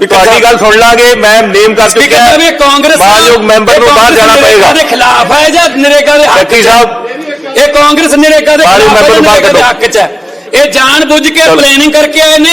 ਵੀ ਤੁਹਾਡੀ ਗੱਲ ਸੁਣ ਲਾਂਗੇ ਮੈਂ ਨੇਮ ਕਰ ਸਪੀਕਰ ਚੁੱਕਿਆ ਸਾਹਿਬ ਇਹ ਕਾਂਗਰਸ ਮਾਨਯੋਗ ਮੈਂਬਰ ਨੂੰ ਬਾਹਰ ਜਾਣਾ ਪਏਗਾ ਦੇ ਖਿਲਾਫ ਹੈ ਜਾਂ ਨਰੇਗਾ ਦੇ ਹੱਕ? ਸਾਹਿਬ ਇਹ ਕਾਂਗਰਸ ਨਰੇਗਾ ਦੇ ਖਿਲਾਫ ਹੈ ਨਰੇਗਾ ਦੇ। ਹੱਕ ਚ ਹੈ ਇਹ ਜਾਣ ਬੁੱਝ ਕੇ। ਪਲੈਨਿੰਗ ਕਰਕੇ ਆਏ ਨੇ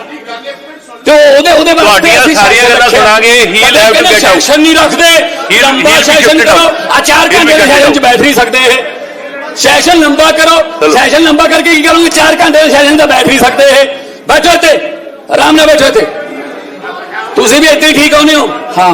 ਤੇ ਉਹਦੇ ਉਹਦੇ ਵਾਸਤੇ ਤੁਹਾਡੀਆਂ ਸਾਰੀਆਂ ਸੈਸ਼ਨ ਗੱਲਾਂ ਰੱਖਿਆ। ਸੁਣਾਂਗੇ। He'll ਪਹਿਲਾਂ to ਕਹਿੰਦੇ get out. ਸੈਸ਼ਨ ਨਹੀਂ ਰੱਖਦੇ He'll- ਲੰਬਾ he'll be ਸੈਸ਼ਨ shifted ਕਰੋ out. ਆ ਚਾਰ He'll be ਘੰਟੇ ਦੇ shifted ਸੈਸ਼ਨ ਚ out. ਬੈਠ ਨਹੀਂ ਸਕਦੇ ਇਹ ਸੈਸ਼ਨ ਲੰਬਾ ਕਰੋ ਚਲੋ। ਸੈਸ਼ਨ ਲੰਬਾ ਕਰਕੇ ਕੀ ਕਰੋਗੇ 4 ਘੰਟੇ ਦੇ ਸੈਸ਼ਨ ਦਾ ਬੈਠ ਨਹੀਂ ਸਕਦੇ ਇਹ ਬੈਠੋ ਇੱਥੇ ਆਰਾਮ ਨਾਲ ਬੈਠੋ ਇੱਥੇ ਤੁਸੀਂ ਵੀ ਇੱਥੇ ਹੀ ਠੀਕ ਆਉਨੇ ਹੋ ਹਾਂ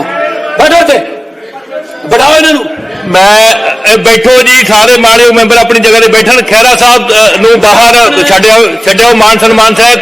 ਬੈਠੋ ਇੱਥੇ ਬੜਾਓ ਇਹਨਾਂ ਨੂੰ ਮੈਂ ਬੈਠੋ ਜੀ ਸਾਰੇ ਮਾਣਯੋਗ ਮੈਂਬਰ ਆਪਣੀ ਜਗ੍ਹਾ ਤੇ ਬੈਠਣ ਖਹਿਰਾ ਸਾਹਿਬ ਅ, ਨੂੰ ਬਾਹਰ ਛੱਡਿਓ ਛੱਡਿਓ ਮਾਨ ਸਨਮਾਨ ਸਾਹਿਬ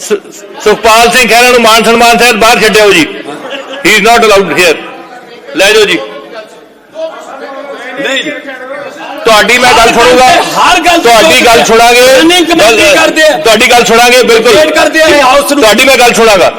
ਸੁਖਪਾਲ ਸਿੰਘ ਖਹਿਰਾ ਨੂੰ ਮਾਨ ਸਨਮਾਨ ਸਾਹਿਬ ਬਾਹਰ ਛੱਡਿਓ ਜੀ। He is not allowed here ਲੈ ਜਾਓ ਜੀ। ਨਹੀਂ। ਤੁਹਾਡੀ ਮੈਂ ਗੱਲ ਸੁਣੂਗਾ। ਹਰ ਗੱਲ ਤੁਹਾਡੀ ਗੱਲ ਆ। ਤੁਹਾਡੀ ਗੱਲ ਸੁਣਾਂਗੇ ਬਿਲਕੁਲ। ਆ ਤੁਹਾਡੀ ਮੈਂ ਗੱਲ ਸੁਣਾਗਾ।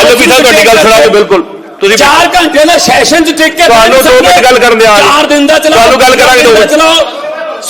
ਐਲਓਪੀ ਸਾਹਿਬ ਤੁਹਾਡੀ ਗੱਲ ਸੁਣਾਂਗੇ ਬਿਲਕੁਲ। ਤੁਸੀਂ 4 ਘੰਟੇ ਦਾ ਸੈਸ਼ਨ ਚ ਟਿਕ ਕੇ ਤੁਹਾਨੂੰ ਦੋ ਮਿੰਟ। ਗੱਲ ਕਰਨ ਦਿਆਂਗੇ। ਚਾਰ ਦਿਨ ਦਾ ਚਲਾਓ ਤੁਹਾਨੂੰ ਗੱਲ ਕਰਾਂਗੇ ਦੋ ਦਾ ਮਿੰਟ। ਚਲਾਓ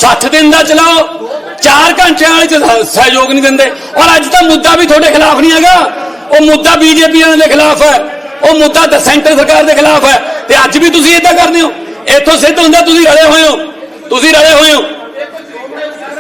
60 ਦਿਨ ਦਾ ਚਲਾਓ। 4 ਘੰਟਿਆਂ ਵਾਲੇ ਚ ਸਹਿਯੋਗ ਨਹੀਂ ਦਿੰਦੇ। ਔਰ ਅੱਜ ਤਾਂ ਮੁੱਦਾ ਵੀ ਤੁਹਾਡੇ ਖਿਲਾਫ ਨਹੀਂ ਹੈਗਾ। ਉਹ ਮੁੱਦਾ ਬੀਜੇਪੀ ਵਾਲਿਆਂ ਦੇ ਖਿਲਾਫ ਹੈ। ਉਹ ਮੁੱਦਾ ਤਾਂ ਸੈਂਟਰ ਸਰਕਾਰ ਦੇ ਖਿਲਾਫ ਹੈ। ਤੇ ਅੱਜ ਵੀ ਤੁਸੀਂ ਇਦਾਂ ਕਰਦੇ ਹੋ? ਇੱਥੋਂ ਸਿੱਧ ਹੁੰਦਾ ਤੁਸੀਂ ਰਲੇ ਹੋਏ ਹੋ। ਤੁਸੀਂ ਰਲੇ ਹੋਏ ਹੋ।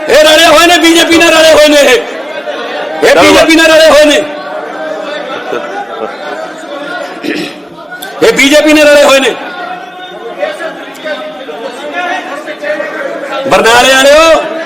ਇਹ ਰਲੇ ਹੋਏ ਨੇ ਬੀਜੇਪੀ ਨਾਲ ਰਲੇ ਹੋਏ ਨੇ ਇਹ। ਬੀਜੇਪੀ ਨਾਲ ਰਲੇ ਹੋਏ ਨੇ। ਇਹ ਬੀਜੇਪੀ ਨਾਲ ਰਲੇ ਹੋਏ ਨੇ। ਬਰਨਾਲੇ ਵਾਲਿਓ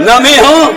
ਨਵੇਂ ਹੋ।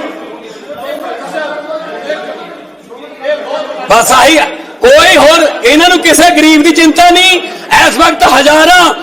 ਬਸ ਆਹੀ ਕੋਈ ਹੋਰ, ਇਹਨਾਂ ਨੂੰ ਕਿਸੇ ਗਰੀਬ ਦੀ ਚਿੰਤਾ ਨਹੀਂ। ਇਸ ਵਕਤ ਹਜ਼ਾਰਾਂ,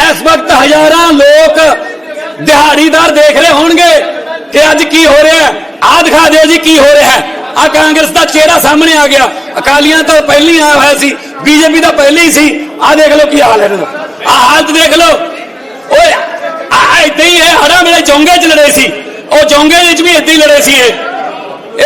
ਇਸ ਵਕਤ ਹਜ਼ਾਰਾਂ ਲੋਕ ਦਿਹਾੜੀਦਾਰ ਦੇਖ ਰਹੇ ਹੋਣਗੇ ਕਿ ਅੱਜ ਕੀ ਹੋ ਰਿਹਾ ਹੈ। ਆਹ ਦਿਖਾ ਦਿਓ ਜੀ ਕੀ ਹੋ ਰਿਹਾ ਹੈ। ਆ ਕਾਂਗਰਸ ਦਾ ਚਿਹਰਾ ਸਾਹਮਣੇ ਆ ਗਿਆ। ਅਕਾਲੀਆਂ ਤਾਂ ਪਹਿਲੀ ਹੀ ਆਇਆ ਹੋਇਆ ਸੀ, ਬੀਜੇਪੀ ਤਾਂ ਪਹਿਲੀ ਹੀ ਸੀ। ਆਹ ਦੇਖ ਲਓ ਕੀ ਹਾਲ ਹੈ ਇਹਨਾਂ ਦਾ। ਆਹ ਹਾਲਤ ਦੇਖ ਲਓ। ਓਏ ਆ ਏਦਾਂ ਹੀ ਇਹ ਹੜਾ ਮੇਰੇ ਚੌਂਗੇ ਚ ਲੜੇ ਸੀ। ਉਹ ਚੌਂਗੇ ਵਿੱਚ ਵੀ ਏਦਾਂ ਹੀ ਲੜੇ ਸੀ ਇਹ।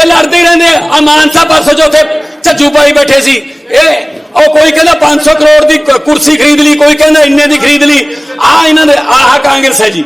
ਇਹ ਲੜਦੇ ਹੀ ਰਹਿੰਦੇ ਆ। ਮਾਨਸਾ ਪਰਸੋਂ ਜੋ ਉੱਥੇ ਝੱਜੂ ਪਾਈ ਬੈਠੇ ਸੀ। ਇਹ ਉਹ ਕੋਈ ਕਹਿੰਦਾ 500 ਕਰੋੜ ਦੀ ਕੁਰਸੀ ਖਰੀਦ ਲਈ ਕੋਈ ਕਹਿੰਦਾ ਇੰਨੇ ਦੀ ਖਰੀਦ ਲਈ। ਆ ਇਹਨਾਂ ਦੇ ਆਹ ਕਾਂਗਰਸ ਹੈ ਜੀ।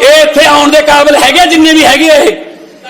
ਇਹ ਇੱਥੇ ਆਉਣ ਦੇ ਕਾਬਿਲ ਹੈਗੇ ਜਿੰਨੇ ਵੀ ਹੈਗੇ ਇਹ।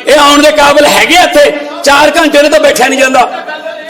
ਇਹ ਆਉਣ ਦੇ ਕਾਬਿਲ ਹੈਗੇ ਇੱਥੇ। 4 ਘੰਟੇ ਨੇ ਤਾਂ ਬੈਠਿਆ ਨਹੀਂ ਜਾਂਦਾ।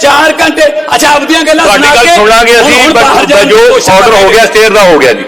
4 ਘੰਟੇ ਅੱਛਾ ਆਪਦੀਆਂ ਗੱਲਾਂ ਤੁਹਾਡੀ ਸੁਣਾ ਗੱਲ ਕੇ ਸੁਣ ਲਾਂਗੇ ਹੁਣ- ਅਸੀਂ ਜੋ ਆਰਡਰ ਹੋ ਗਿਆ ਸਟੇਅਰ ਦਾ ਹੋ ਗਿਆ ਜੀ।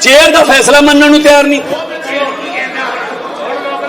ਚੇਅਰ ਦਾ ਫੈਸਲਾ ਮੰਨਣ ਨੂੰ ਤਿਆਰ ਨਹੀਂ।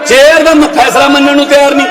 ਚੇਅਰ ਦਾ ਫੈਸਲਾ ਮੰਨਣ ਨੂੰ ਤਿਆਰ ਨਹੀਂ।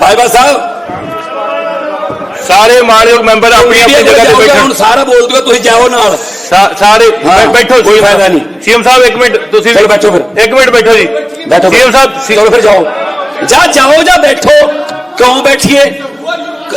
ਬਾਈਬਾ ਸਾਹਿਬ ਸਾਰੇ ਮਾਨਯੋਗ ਮੈਂਬਰ ਆਪਣੀ ਆਪਣੀ ਜਗ੍ਹਾ ਤੇ ਹੁਣ ਬੈਠਣ ਸਾਰਾ ਬੋਲ ਦੂਗਾ ਤੁਸੀਂ ਜਾਓ ਨਾਲ। ਸਾਰੇ ਬੈਠੋ ਕੋਈ ਫਾਇਦਾ ਨਹੀਂ। ਸੀਐਮ ਸਾਹਿਬ ਇੱਕ ਮਿੰਟ ਤੁਸੀਂ ਬੈਠੋ ਫਿਰ। ਇੱਕ ਮਿੰਟ ਬੈਠੋ ਜੀ। ਬੈਠੋ ਸੀਐਮ ਸਾਹਿਬ ਚਲੋ ਫਿਰ ਜਾਓ। ਜਾ ਜਾਓ ਜਾਂ ਬੈਠੋ। ਕਿਉਂ ਬੈਠੀਏ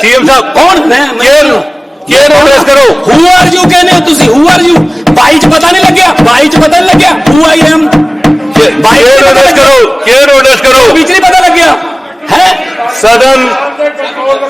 ਸੀਐਮ ਸਾਹਿਬ ਕੌਣ ਮੈਂ ਕੇਅਰ ਕੇਅਰ ਨੋਟਿਸ ਕਰੋ ਹੂ ਆਰ ਯੂ ਕਹਿੰਦੇ ਹੋ ਤੁਸੀਂ ਹੂ ਆਰ ਯੂ ਬਾਈ ਚ ਪਤਾ ਨਹੀਂ ਲੱਗਿਆ ਬਾਈ ਚ ਪਤਾ ਨਹੀਂ ਲੱਗਿਆ ਹੂ ਆਈ ਐਮ ਬਾਈ ਕੇਅਰ ਨੋਟਿਸ ਕਰੋ ਕੇਅਰ ਨੋਟਿਸ ਕਰੋ ਵਿੱਚ ਨਹੀਂ ਪਤਾ ਲੱਗਿਆ ਹੈ ਸਦਨ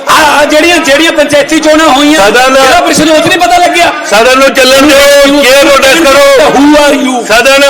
ਆ ਜਿਹੜੀਆਂ ਜਿਹੜੀਆਂ ਪੰਚਾਇਤੀ ਚੋਣਾਂ ਹੋਈਆਂ ਸਦਨ- ਜਿਹੜਾ ਪ੍ਰਸ਼ਨ ਉਹ 'ਚ ਨਹੀਂ ਪਤਾ ਲੱਗਿਆ ਸਦਨ ਨੂੰ ਚੱਲਣ ਦਿਓ ਕੇਅਰ ਨੋਟਿਸ ਕਰੋ ਹੂ ਆਰ ਯੂ ਸਦਨ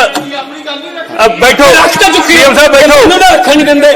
ਅਬ ਬੈਠੋ ਰੱਖ ਤਾਂ ਚੁੱਕੀ ਸੀਐਮ ਸਾਹਿਬ ਬੈਠੋ ਉਹਨਾਂ ਦਾ ਰੱਖਣ ਨਹੀਂ ਦਿੰਦੇ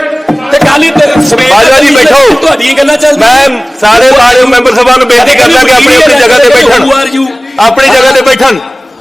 ਤੇ ਕਾਲੀ ਤੇ ਸਵੇਰ ਬਾਜਵਾ ਜੀ ਬੈਠੋ। ਤੁਹਾਡੀਆਂ ਗੱਲਾਂ ਚੱਲਦੀਆਂ। ਮੈਂ ਸਾਰੇ ਮਾਨਯੋਗ ਮੈਂਬਰ ਸਭਾ ਨੂੰ ਬੇਨਤੀ ਕਰਦਾ ਕਿ ਆਪਣੀ ਆਪਣੀ ਜਗ੍ਹਾ ਤੇ ਬੈਠਣ। ਹੂ ਆਪਣੀ ਜਗ੍ਹਾ ਤੇ ਬੈਠਣ।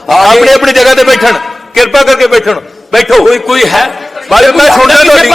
ਆਪਣੀ ਆਪਣੀ ਜਗ੍ਹਾ ਤੇ ਬੈਠਣ। ਕਿਰਪਾ ਕਰਕੇ ਬੈਠਣ। ਬੈਠੋ। ਕੋਈ ਕੋਈ ਹੈ? ਬਾਜਵਾ ਮੈਂ ਸੁਣਦਾ ਤੁਹਾਡੀ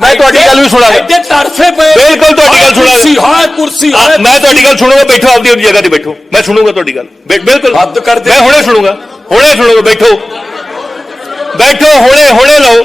ਮੈਂ ਤੁਹਾਡੀ ਗੱਲ ਵੀ ਸੁਣਾਂਗਾ। ਐਡੇ ਤੜਫੇ ਪਏ। ਬਿਲਕੁਲ ਤੁਹਾਡੀ ਗੱਲ ਸੁਣਾਂਗਾ। ਕੁਰਸੀ ਹਾਂ ਕੁਰਸੀ ਹਾਂ ਮੈਂ ਤੁਹਾਡੀ ਗੱਲ ਸੁਣੂਗਾ ਬੈਠੋ ਆਪਦੀ ਆਪਦੀ ਜਗ੍ਹਾ ਤੇ ਬੈਠੋ। ਮੈਂ ਸੁਣੂਗਾ ਤੁਹਾਡੀ ਗੱਲ। ਬਿਲਕੁਲ। ਹੱਦ ਕਰ ਦੇ। ਮੈਂ ਹੁਣੇ ਸੁਣੂਗਾ। ਹੁਣੇ ਸੁਣੂਗਾ ਬੈਠੋ। ਬੈਠੋ ਹੁਣੇ ਹੁਣੇ ਲਓ।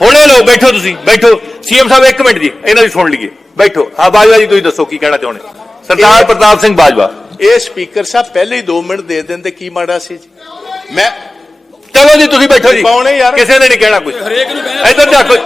ਹੁਣੇ ਲਓ ਬੈਠੋ ਤੁਸੀਂ। ਬੈਠੋ। ਸੀਐਮ ਸਾਹਿਬ ਇੱਕ ਮਿੰਟ ਜੀ ਇਹਨਾਂ ਦੀ ਸੁਣ ਲਈਏ। ਬੈਠੋ ਆ ਬਾਜਵਾ ਜੀ ਤੁਸੀਂ ਦੱਸੋ ਕੀ ਕਹਿਣਾ ਚਾਹੁੰਦੇ? ਸਰਦਾਰ ਪ੍ਰਤਾਪ ਸਿੰਘ ਬਾਜਵਾ। ਇਹ ਸਪੀਕਰ ਸਾਹਿਬ ਪਹਿਲੇ ਹੀ 2 ਮਿੰਟ ਦੇ ਦਿੰਦੇ ਕੀ ਮਾੜਾ ਸੀ ਜੀ? ਮੈਂ ਚਲੋ ਜੀ ਤੁਸੀਂ ਬੈਠੋ ਜੀ। ਪਾਉਣੇ ਯਾਰ। ਕਿਸੇ ਨੇ ਨਹੀਂ ਕਹਿਣਾ ਕੁਝ ਹਰੇਕ ਨੂੰ ਕਹਿਣਾ ਇੱਧਰ ਦੇਖੋ।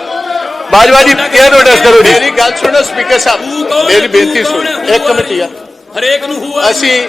ਬਾਜਵਾ ਜੀ ਕੇਅਰ ਨੋਟਿਸ ਕਰੋ ਜੀ। ਮੇਰੀ ਗੱਲ ਸੁਣੋ ਸਪੀਕਰ ਸਾਹਿਬ। ਮੇਰੀ ਬੇਨਤੀ ਸੁਣੋ। ਇੱਕ ਮਿੰਟ ਯਾਰ। ਹਰੇਕ ਨੂੰ ਹੂ ਆਰ ਅਸੀਂ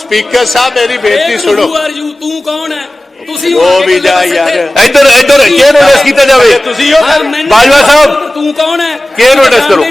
ਸਪੀਕਰ ਸਾਹਿਬ ਮੇਰੀ ਬੇਨਤੀ ਸੁਣੋ। ਹੂ ਆਰ ਯੂ ਤੂੰ ਕੌਣ ਹੈ? ਤੁਸੀਂ ਉਹ ਵੀ ਜਾ ਯਾਰ। ਇੱਧਰ ਇੱਧਰ ਕੇਅਰ ਨੋਟਿਸ ਕੀਤਾ ਜਾਵੇ? ਤੁਸੀਂ ਹੋ ਬਾਜਵਾ ਸਾਹਿਬ, ਤੂੰ ਕੌਣ ਹੈ? ਕੀ ਨੋਟਿਸ ਕਰੋ?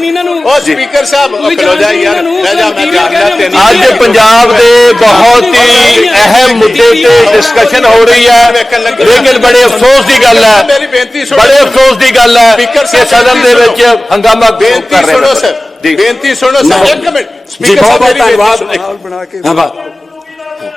ਉਹ ਸਪੀਕਰ ਸਾਹਿਬ ਉਹ ਖਲੋ ਜਾ ਯਾਰ। ਮੈਂ ਜਾ ਮੈਂ ਜਾਣਦਾ ਤੈਨੂੰ। ਅੱਜ ਪੰਜਾਬ ਦੇ ਬਹੁਤ ਹੀ ਅਹਿਮ ਮੁੱਦੇ ਤੇ ਡਿਸਕਸ਼ਨ ਹੋ ਰਹੀ ਹੈ। ਲੇਕਿਨ ਬੜੇ ਅਫਸੋਸ ਦੀ ਗੱਲ ਹੈ ਮੇਰੀ ਬੇਨਤੀ ਸੁਣੋ ਬੜੇ ਅਫਸੋਸ ਦੀ ਗੱਲ ਹੈ ਕਿ ਸਦਨ ਦੇ ਵਿੱਚ ਹੰਗਾਮਾ ਬੇਨਤੀ ਕਰ ਰਹੇ ਸੁਣੋ। ਸਰ ਬੇਨਤੀ ਸੁਣੋ ਸਰ। ਇੱਕ ਮਿੰਟ। ਸਪੀਕਰ ਸਾਹਿਬ ਬਹੁਤ ਮੇਰੀ ਧੰਨਵਾਦ। ਬੇਨਤੀ ਸੁਣੋ।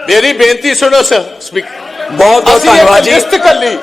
ਮੇਰੀ ਬੇਨਤੀ ਸੁਣੋ ਸਰ। ਸਪੀਕਰ ਬਹੁਤ ਬਹੁਤ ਧੰਨਵਾਦ ਜੀ। ਲਿਸਟ ਕਰ ਲਈ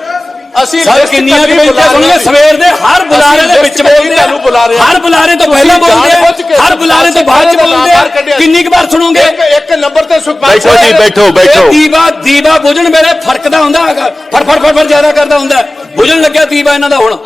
ਅਸੀਂ ਸਰ ਕਿੰਨੀਆਂ ਬੁਲਾਰਿਆਂ ਸੁਣੀਆਂ ਦੀ। ਸਵੇਰ ਦੇ ਹਰ ਬੁਲਾਰੇ ਦੇ ਵਿੱਚ ਬੋਲਦੇ ਤੁਹਾਨੂੰ ਬੁਲਾ ਰਹੇ। ਹਰ ਬੁਲਾਰੇ ਤੋਂ ਪਹਿਲਾਂ ਬੋਲਦੇ ਹਰ ਬੁਲਾਰੇ ਤੋਂ ਬਾਅਦ ਚ ਬੋਲਦੇ। ਕਿੰਨੀ ਕੁ ਵਾਰ ਸੁਣੋਗੇ? ਇੱਕ ਨੰਬਰ ਤੇ ਸੁਖਪਾਲ ਬੈਠੋ ਜੀ, ਬੈਠੋ ਬੈਠੋ। ਦੀਵਾ ਦੀਵਾ ਬੁਝਣ ਵੇਲੇ ਫਰਕਦਾ ਹੁੰਦਾ ਫੜ ਫੜ ਫੜ ਫੜ ਜ਼ਿਆਦਾ ਕਰਦਾ ਹੁੰਦਾ। ਬੁਝਣ ਲੱਗਿਆ ਦੀਵਾ ਇਹਨਾਂ ਦਾ ਹੁਣ।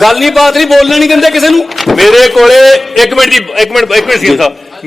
ਗੱਲ ਨਹੀਂ ਬਾਤ ਨਹੀਂ ਬੋਲਣ ਨਹੀਂ ਦਿੰਦੇ ਕਿਸੇ ਨੂੰ। ਮੇਰੇ ਕੋਲੇ ਇੱਕ ਮਿੰਟ ਜੀ ਇੱਕ ਮਿੰਟ ਇੱਕ ਮਿੰਟ ਸੀ ਸਾਹਿਬ